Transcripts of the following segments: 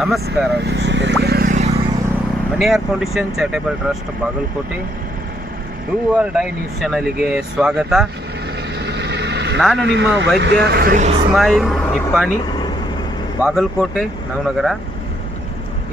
ನಮಸ್ಕಾರ ವೀಕ್ಷಕರಿಗೆ. Maniyar foundation charitable trust Bagalkot. Do or die news ಚಾನಲಿಗೆ ಸ್ವಾಗತ. ನಾನು ನಿಮ್ಮ ವೈದ್ಯ ಶ್ರೀ ಇಸ್ಮಾಯಿಲ್ ನಿಪ್ಪಾಣಿ, ಬಾಗಲಕೋಟೆ, ನವನಗರ.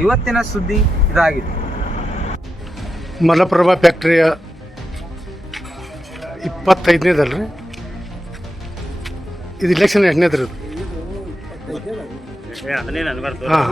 ಇವತ್ತಿನ ಸುದ್ದಿ ಇದಾಗಿದೆ. ಮಲಪ್ರಭಾ ಫ್ಯಾಕ್ಟ್ರಿಯ ಇಪ್ಪತ್ತೈದನೇದಲ್ರಿ? ಇದು ಇಲೆಕ್ಷನ್ ಎಷ್ಟನೇದ್ರಿ ಹಾಂ.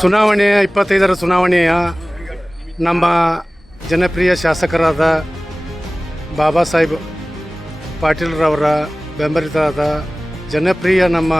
ಚುನಾವಣೆ. ಇಪ್ಪತ್ತೈದರ ಚುನಾವಣೆಯ ನಮ್ಮ ಜನಪ್ರಿಯ ಶಾಸಕರಾದ ಬಾಬಾ ಸಾಹೇಬ್ ಪಾಟೀಲ್ರವರ ಬೆಂಬಲಿತರಾದ ಜನಪ್ರಿಯ ನಮ್ಮ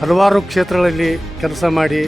ಹಲವಾರು ಕ್ಷೇತ್ರಗಳಲ್ಲಿ ಕೆಲಸ ಮಾಡಿ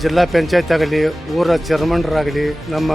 ಜಿಲ್ಲಾ ಪಂಚಾಯತ್ ಆಗಲಿ ಊರ ಚೇರ್ಮನ್ರಾಗಲಿ ನಮ್ಮ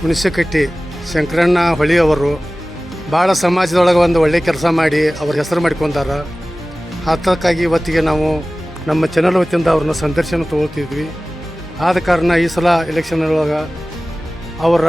ಹುಣಸೆಕಟ್ಟಿ ಶಂಕರಣ್ಣ ಹೊಳಿಯವರು ಭಾಳ ಸಮಾಜದೊಳಗೆ ಒಂದು ಒಳ್ಳೆಯ ಕೆಲಸ ಮಾಡಿ ಅವ್ರ ಹೆಸರು ಮಾಡ್ಕೊಂಡಾರ. ಅದಕ್ಕಾಗಿ ಇವತ್ತಿಗೆ ನಾವು ನಮ್ಮ ಚಾನಲ್ ವತಿಯಿಂದ ಅವ್ರನ್ನ ಸಂದರ್ಶನ ತೊಗೊಳ್ತಿದ್ವಿ. ಆದ ಕಾರಣ ಈ ಸಲ ಎಲೆಕ್ಷನ್ ಒಳಗೆ ಅವರ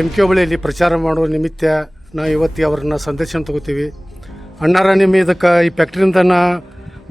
ಎಂ ಕೆ ಬಳಿಯಲ್ಲಿ ಪ್ರಚಾರ ಮಾಡುವ ನಿಮಿತ್ತ ನಾವು ಇವತ್ತಿಗೆ ಅವ್ರನ್ನ ಸಂದರ್ಶನ ತಗೋತೀವಿ ಅಣ್ಣಾರ ನಿಮ್ಮ ಇದಕ್ಕೆ ಈ ಫ್ಯಾಕ್ಟ್ರಿಯಿಂದ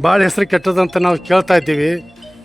ಭಾಳ ಹೆಸರು ಕೆಟ್ಟದಂತ ನಾವು ಕೇಳ್ತಾ ಇದ್ದೀವಿ.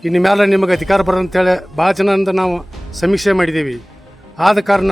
ಇನ್ನು ಮೇಲೆ ನಿಮಗೆ ಅಧಿಕಾರ ಬರೋಂತೇಳಿ ಭಾಳ ಜನದಿಂದ ನಾವು ಸಮೀಕ್ಷೆ ಮಾಡಿದ್ದೀವಿ. ಆದ ಕಾರಣ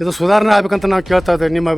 ಇದು ಸುಧಾರಣೆ ಆಗ್ಬೇಕಂತ ನಾವು ಕೇಳ್ತಾ ಇದ್ದೇವೆ. ನಿಮ್ಮ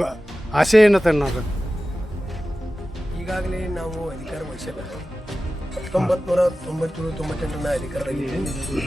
ಆಶಯ ಏನತ್ತೆ ಅನ್ನೋದು? ಈಗಾಗಲೇ ನಾವು ಅಧಿಕಾರ ವಹಿಸಿಲ್ಲ. ಹತ್ತೊಂಬತ್ತು ನೂರ ತೊಂಬತ್ತೇಳು ತೊಂಬತ್ತೆಂಟನ ಅಧಿಕಾರದಲ್ಲಿ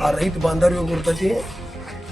ಆ ರೈತ ಬಾಂಧವ್ರಿಗೂ ಗುರ್ತೈತಿ,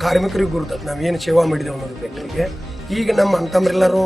ಕಾರ್ಮಿಕರಿಗೂ ನಾವು ನಾವೇನು ಸೇವಾ ಮಾಡಿದೆವು ಅನ್ನೋದು ಫ್ಯಾಕ್ಟ್ರಿಗೆ ಈಗ ನಮ್ಮ ಅಂತಮ್ರೆಲ್ಲರೂ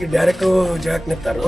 ಈ ಡೈರೆಕ್ಟ್ ಜಾಕ್ ನಿಂತಾರು.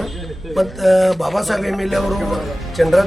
ಮತ್ತು, Baba Saheb M L A ಅವರು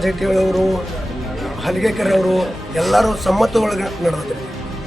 ಶೆಟ್ಟಿ ಅವರು, ಹಲಿಗೆಕರ್ ಅವರು, ಎಲ್ಲರೂ ಸಮ್ಮತ ಒಳಗೆ ನಡೆದಿದ್ದಾರೆ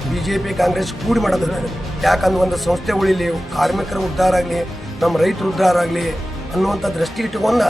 ಬಿ ಜೆ ಪಿ ಕಾಂಗ್ರೆಸ್ ಕೂಡಿ ಮಾಡೋದಿದ್ದಾರೆ ಯಾಕಂದ್ರೆ ಒಂದು ಸಂಸ್ಥೆ ಉಳಿಲಿ, ಕಾರ್ಮಿಕರ ಉದ್ಧಾರ ಆಗಲಿ, ನಮ್ಮ ರೈತರ ಉದ್ಧಾರ ಆಗಲಿ ಅನ್ನುವಂಥ ದೃಷ್ಟಿ ಇಟ್ಟುಕೊಂಡ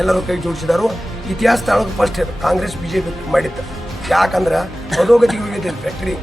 ಎಲ್ಲರೂ ಕೈ ಜೋಡಿಸಿದರು. ಇತಿಹಾಸ ತಾಳಕ್ಕೆ first Congress B J P ಮಾಡಿತ್ತು. ಯಾಕಂದ್ರೆ ಅಧೋಗತಿಗೆ ಹೋಗೈತೆ ಫ್ಯಾಕ್ಟ್ರಿ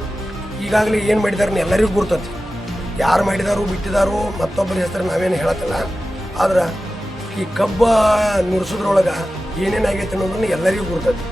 ಈಗಾಗಲೇ ಏನು ಮಾಡಿದಾರ ಎಲ್ಲರಿಗೂ ಗುರ್ತತಿ. ಯಾರು ಮಾಡಿದಾರು, ಬಿಟ್ಟಿದಾರು, ಮತ್ತೊಬ್ಬರ ಹೆಸರು ನಾವೇನು ಹೇಳತ್ತಲ್ಲ. ಆದ್ರೆ ಈ ಕಬ್ಬ ನುಡಿಸೋದ್ರೊಳಗೆ ಏನೇನಾಗೈತೆ ಅನ್ನೋದನ್ನ ಎಲ್ಲರಿಗೂ ಗುರ್ತತಿ.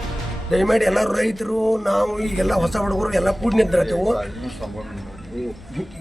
ದಯಮಾಡಿ ಎಲ್ಲರೂ ರೈತರು, ನಾವು ಈಗೆಲ್ಲ ಹೊಸ ಹುಡುಗರು, ಎಲ್ಲ ಕೂಡಿ ನಿಂತಿರ್ತೇವೆ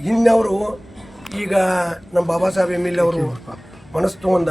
ಹಿಂದವರು ಈಗ ನಮ್ಮ ಬಾಬಾ ಸಾಹೇಬ್ ಎಂ ಎಲ್ ಅವರು ಮನಸ್ಸು ತಗೊಂಡ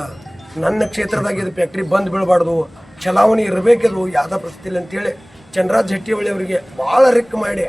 ನನ್ನ ಕ್ಷೇತ್ರದಾಗ ಇದು ಫ್ಯಾಕ್ಟ್ರಿ ಬಂದ್ ಬೀಳಬಾರ್ದು ಚಲಾವಣೆ ಇರಬೇಕಿದು ಯಾವ್ದೋ ಪರಿಸ್ಥಿತಿ ಅಂತೇಳಿ ಚಂದ್ರರಾಜ್ ಹೆಟ್ಟಿಹೊಳಿ ಅವರಿಗೆ ಭಾಳ ರಿಕ್ ಮಾಡಿ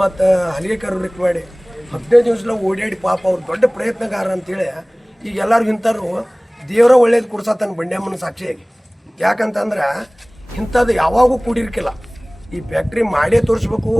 ಮತ್ತು ಹಲಿಗೆಕರ್ ರಿಕ್ ಮಾಡಿ ಹದಿನೈದು ದಿವಸ ಓಡಾಡಿ ಪಾಪ ಅವ್ರು ದೊಡ್ಡ ಪ್ರಯತ್ನಗಾರ ಅಂತೇಳಿ ಈಗ ಎಲ್ಲರೂ ಇಂಥವ್ರು ದೇವರ ಒಳ್ಳೇದು ಕುಡ್ಸತ್ತಾನ ಬಂಡ್ಯಮ್ಮನ ಸಾಕ್ಷಿಯಾಗಿ. ಯಾಕಂತಂದ್ರೆ ಇಂಥದ್ದು ಯಾವಾಗೂ ಕೂಡಿರ್ಕಿಲ್ಲ. ಈ ಫ್ಯಾಕ್ಟ್ರಿ ಮಾಡೇ ತೋರಿಸ್ಬೇಕು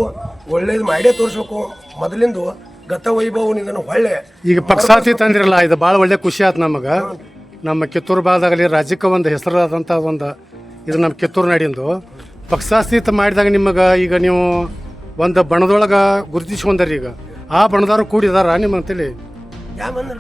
ಒಳ್ಳೇದು ಮಾಡೇ ತೋರಿಸ್ಬೇಕು ಮೊದಲಿಂದು ಗತ ವೈಭವ ಒಳ್ಳೆ ಈಗ ಪಕ್ಷಾತಿ ತಂದಿರಲ್ಲ ಇದು ಭಾಳ ಒಳ್ಳೆ ಖುಷಿ ಆಯ್ತು ನಮಗೆ. ನಮ್ಮ ಕಿತ್ತೂರು ಭಾಗದಾಗಲಿ ರಾಜ್ಯಕ್ಕೆ ಒಂದು ಹೆಸರಾದಂಥ ಒಂದು ಇದು ನಮ್ಮ ಕಿತ್ತೂರು ನಾಡಿಂದು. ಪಕ್ಷಾಸ್ತೀತ ಮಾಡಿದಾಗ ನಿಮಗೆ ಈಗ ನೀವು ಒಂದು ಬಣದೊಳಗೆ ಗುರುತಿಸ್ಕೊಂಡಾರ ಈಗ. ಆ ಬಣದವ್ರು ಕೂಡಿದಾರ ನಿಮ್ಮ ಅಂತೇಳಿ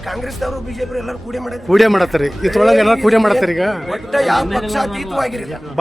ಕಾಂಗ್ರೆಸ್ದವರು ಬಿಜೆಪಿ ಎಲ್ಲರೂ ಕೂಡಿ ಮಾಡಿದ್ರು ಕೂಡೇ ಮಾಡತ್ತಾರೆ. ಇದ್ರೊಳಗೆ ಎಲ್ಲರೂ ಕೂಡೇ ಮಾಡತ್ತಾರೆ ಈಗ?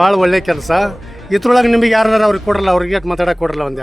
ಭಾಳ ಒಳ್ಳೆ ಕೆಲಸ. ಇದ್ರೊಳಗೆ ನಿಮಗೆ ಯಾರು ಅವ್ರಿಗೆ ಕೊಡಲ್ಲ ಅವ್ರಿಗೆ ಯಾಕೆ ಮಾತಾಡಕ್ಕೆ ಕೊಡಲ್ಲ ಒಂದು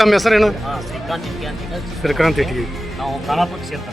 ತಮ್ಮ ಹೆಸರೇನು? ಶ್ರೀಕಾಂತ್ ಇಟ್ಗಿ ನಾವು ಖಾನಾಪುರ ಕ್ಷೇತ್ರ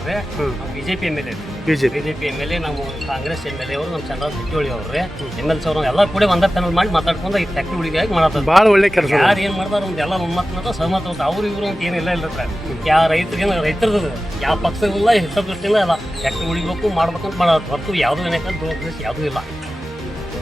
ನಾವು BJP M L A B J P BJP M L A ನಾವು ಕಾಂಗ್ರೆಸ್ ಎಂ ಎಲ್ ಎ ಅವರು ನಮ್ಮ ಚಂದ್ರ ಬಿಟ್ಟೋಳಿ ಅವ್ರೆ. ಎಂ ಎಲ್ ಸಿ ಅವರು ಎಲ್ಲ ಕೂಡ ಒಂದೇ ತನ ಮಾಡಿ ಮಾತಾಡ್ಕೊಂಡು ಈ ಫ್ಯಾಕ್ಟ್ರಿ ಉಳಿಗಾಗಿ ಮಾಡ್ತಾರೆ ಭಾಳ ಒಳ್ಳೆ ಕೆಲಸ. ಯಾರು ಏನು ಮಾಡ್ತಾರೆ ಒಂದು ಎಲ್ಲ ಒಮ್ಮತ್ತ ಸಹಮತ ಅಂತ ಅವ್ರು ಇವರು ಅಂತ ಏನಿಲ್ಲ ಇಲ್ಲ ಸರ್ ಯಾವ ರೈತರಿಗೆ ರೈತರದ್ದು ಯಾವ ಪಕ್ಷವಿಲ್ಲ ಹಿತದೃಷ್ಟಿಯಿಂದ ಎಲ್ಲ ಫ್ಯಾಕ್ಟ್ರಿ ಉಳಿಬೇಕು ಮಾಡ್ಬೇಕಂತ ಮಾಡತ್ತ ಹೊತ್ತು ಯಾವುದೂ ಏನಕ್ಕೆ ದುರುದ್ದೇಶ ಯಾವುದೂ ಇಲ್ಲ.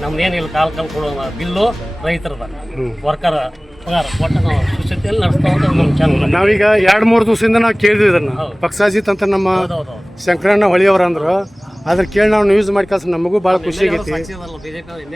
ನಮ್ದೇನಿಲ್ಲ ಕಾಲ್ ಕಾಲ್ ಕೊಡೋ ಬಿಲ್ಲು ರೈತರದ ವರ್ಕರ್ ಪಗಾರ ಒಟ್ಟು ನಾವು ಸುಸ್ಥಿತಿಯಲ್ಲಿ ನಡೆಸ್ತಾ ನಮ್ಮ ಚಾನಲ್ ನಾವೀಗ ಎರಡು ಮೂರು ದಿವಸದಿಂದ ನಾವು ಕೇಳಿದ್ವಿ ಇದನ್ನು. ಪಕ್ಷಾಜಿತ್ ಅಂತ ನಮ್ಮ ಶಂಕರಣ್ಣ ಹೊಳಿಯವ್ರ ಅಂದ್ರು. ಅದ್ರ ಕೇಳಿ ನಾವು ನ್ಯೂಸ್ ಮಾಡ್ಕಳ್ಸ ನಮಗೂ ಭಾಳ ಖುಷಿ ಆಗೈತಿ.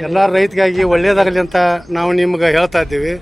ಎಲ್ಲ ರೈತಗಾಗಿ ಒಳ್ಳೇದಾಗಲಿ ಅಂತ ನಾವು ನಿಮ್ಗೆ ಹೇಳ್ತಾ ಇದ್ದೀವಿ.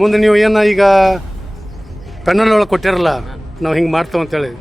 ಮುಂದೆ ನೀವು ಏನು ಈಗ ಪೆನ್ನಲ್ ಒಳಗೆ ಕೊಟ್ಟಿರಲ್ಲ ನಾವು ಹಿಂಗೆ ಮಾಡ್ತೇವೆ ಅಂತೇಳಿ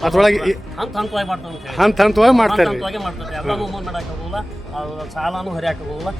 ಅದ್ರೊಳಗೆ ಈ- ಹಂತ ಹಂತವಾಗಿ ಮಾಡ್ತಾವ ಅಂತ ಹೇಳಿ. ಹಂತ ಹಂತವಾಗಿ ಮಾಡ್ತಾರೆ ಹಂತವಾಗಿ ಮಾಡ್ತಾರೆ ಎಲ್ಲ ಮೂವ್ಮೆಂಟ್ ಮಾಡೋಕ್ಕಾಗಲ್ಲ ಅದು ಸಾಲನೂ ಹರಿಯಾಕಾಗಲ್ಲ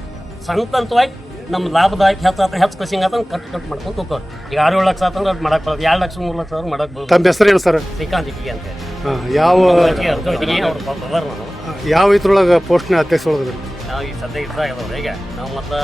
ಸಂತ ಹಂತವಾಗಿ ನಮ್ಮ ಲಾಭದಾಯಕ ಹೆಚ್ಚು ಆತ ಹೆಚ್ಚು ಕಸಿಂಗ್ ಆತ ಕಟ್ ಕಟ್ ಮಾಡ್ಕೊಂಡು ಹೋಗ್ತಾರೆ ಈಗ ಆರು ಏಳು ಲಕ್ಷ ಆತಂದ್ರೆ ಅದು ಮಾಡಕ್ ಬರೋದು ಎರಡು ಲಕ್ಷ ಮೂರು ಲಕ್ಷ ಆದ್ರೆ ಮಾಡಕ್ ಬರೋದು ತಮ್ಮ ಹೆಸರೇನು ಸರ್. ಶ್ರೀಕಾಂತ್ ಇಟ್ಟಿಗೆ ಅಂತ ಹೇಳಿ. ಹಾಂ ಯಾವ ಅವ್ರ ನಾನು ಯಾವ ಇದ್ರೊಳಗೆ ಪೋಸ್ಟ್ನ ಅಧ್ಯಕ್ಷ ಒಳಗೆ ನಾವು ಈಗ ಸದ್ಯ ಇದ್ರಾಗ ಈಗ. ನಾವು ಮತ್ತೆ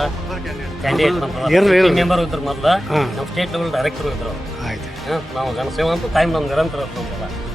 ಕ್ಯಾಂಡಿಡೇಟ್ ಇರ್ಲಿ, ಇರ್ಲಿ. ಮೆಂಬರ್ ಇದ್ರು ಮೊದಲ ಹಾಂ. ನಮ್ಮ ಸ್ಟೇಟ್ ಲೆವೆಲ್ ಡೈರೆಕ್ಟರ್ ಇದ್ರು ಆಯ್ತು. ಹಾಂ ನಾವು ಜನಸೇವಾ ಅಂತೂ ಟೈಮ್ ನಮ್ಗೆ ನಿರಂತರ ಇರ್ತದೆ ನಮ್ಗೆಲ್ಲ. ಒಂದು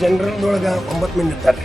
ಜನರಲ್ದೊಳಗೆ ಒಂಬತ್ತು ಮಂದಿ ಇರ್ತಾರೆ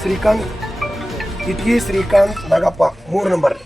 ಶ್ರೀಕಾಂತ್ ಇಟ್ಗಿ ಶ್ರೀಕಾಂತ್ ನಾಗಪ್ಪ ಮೂರು ನಂಬರ್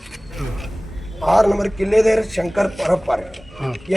ಆರು ನಂಬರ್ ಕಿಲ್ಲೆದೇರ್ ಶಂಕರ್ ಪರಪ್ಪಾರೆ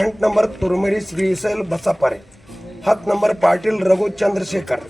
ಎಂಟು ನಂಬರ್ ತುರುಮರಿ ಶ್ರೀಶೈಲ್ ಬಸಪ್ಪಾರೆ ಹತ್ತು ನಂಬರ್ ಪಾಟೀಲ್ ರಘು ಚಂದ್ರಶೇಖರ್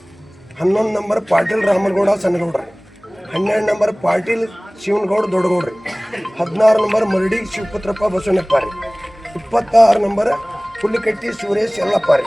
ಹನ್ನೊಂದು ನಂಬರ್ ಪಾಟೀಲ್ ರಾಮನಗೌಡ ಸಣ್ಣಗೌಡ್ರಿ ಹನ್ನೆರಡು ನಂಬರ್ ಪಾಟೀಲ್ ಶಿವನಗೌಡ ದೊಡ್ಡಗೌಡ್ರಿ. ಹದಿನಾರು ನಂಬರ್ ಮರಡಿ ಶಿವಪುತ್ರಪ್ಪ ಬಸವನಪ್ಪ ರೀ ಇಪ್ಪತ್ತಾರು ನಂಬರ್ ಹುಲ್ಲಿಕಟ್ಟಿ ಸುರೇಶ್ ಯಲ್ಲಪ್ಪ ರೀ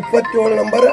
ಇಪ್ಪತ್ತೇಳು number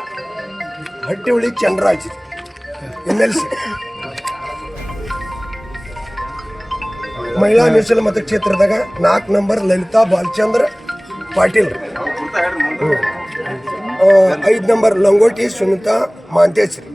Hattihuli Chandraraj M L C. ಮಹಿಳಾ ಮೀಸಲು ಮತಕ್ಷೇತ್ರದಾಗ ನಾಲ್ಕು ನಂಬರ್ ಲಲಿತಾ ಬಾಲಚಂದ್ರ ಪಾಟೀಲ್ ಐದು ನಂಬರ್ ಲಂಗೋಟಿ ಸುನಿತಾ ಮಾಂತೇಶ್ ರೀ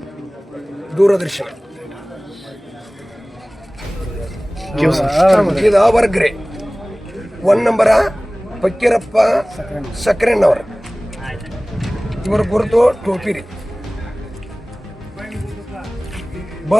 ದೂರದರ್ಶನ. ಇದು ವರ್ಗ ರೀ ಒನ್ ನಂಬರ ಫಕ್ಕೀರಪ್ಪ ಸಕ್ರೆಣ್ಣವ್ರ ಇವ್ರ ಗುರುತು ಟೋಪಿರಿ. ಬ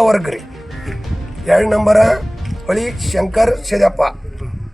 ಎರಡು ನಂಬರ ಹೊಳಿ ಶಂಕರ್ ಸೇದಪ್ಪ.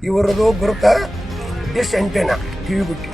ಇವರದು ಗುರುತ ಡಿಸ್ ಎಂಟೆನ ಕಿವಿ ಗುಟ್ಟಿ.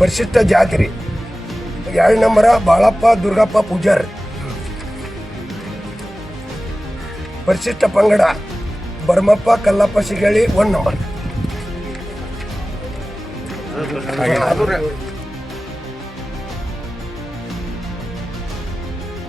ಪರಿಶಿಷ್ಟ ಜಾತಿರಿ. ಎರಡು ನಂಬರ ಬಾಳಪ್ಪ ದುರ್ಗಪ್ಪ ಪೂಜಾರ್. ಪರಿಶಿಷ್ಟ ಪಂಗಡ ಬರ್ಮಪ್ಪ ಕಲ್ಲಪ್ಪ ಸಿಗಳಿ ಒನ್ ನಂಬರ್